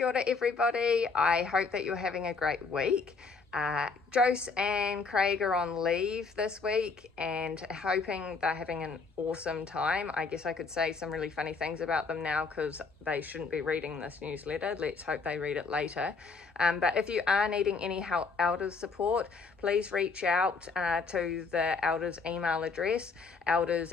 Kia ora everybody. I hope that you're having a great week. Uh, Jose and Craig are on leave this week and hoping they're having an awesome time. I guess I could say some really funny things about them now because they shouldn't be reading this newsletter. Let's hope they read it later. Um, but if you are needing any help, elders support, please reach out uh, to the elders email address, elders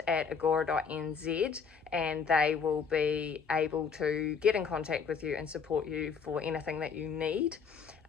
at agora.nz, and they will be able to get in contact with you and support you for anything that you need.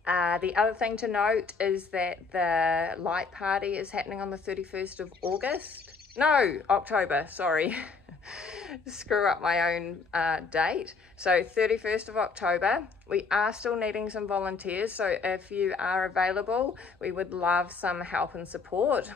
Uh, the other thing to note is that the light party is happening on the 31st of August. No, October, sorry. Screw up my own uh, date. So, 31st of October. We are still needing some volunteers. So, if you are available, we would love some help and support.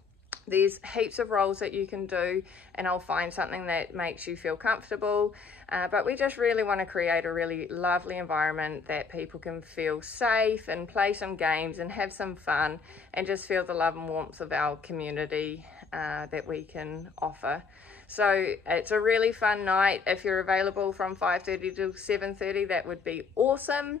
There's heaps of roles that you can do, and I'll find something that makes you feel comfortable. Uh, but we just really want to create a really lovely environment that people can feel safe and play some games and have some fun and just feel the love and warmth of our community uh, that we can offer. So it's a really fun night. If you're available from 5:30 to 7:30, that would be awesome.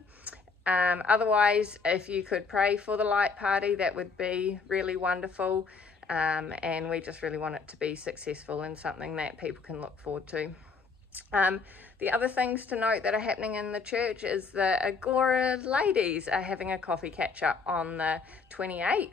Um, otherwise, if you could pray for the light party, that would be really wonderful. Um, and we just really want it to be successful and something that people can look forward to. Um, the other things to note that are happening in the church is the Agora ladies are having a coffee catch up on the 28th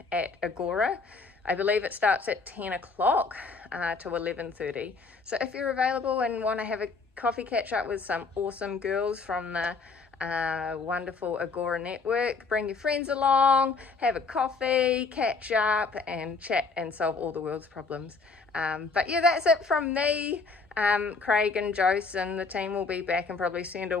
at Agora. I believe it starts at 10 o'clock uh, to 11.30. So if you're available and want to have a coffee catch up with some awesome girls from the uh, wonderful Agora network. Bring your friends along, have a coffee, catch up, and chat and solve all the world's problems. Um, but yeah, that's it from me. Um, Craig and Jose and the team will be back and probably send a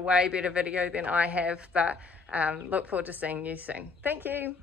way better video than I have. But um, look forward to seeing you soon. Thank you.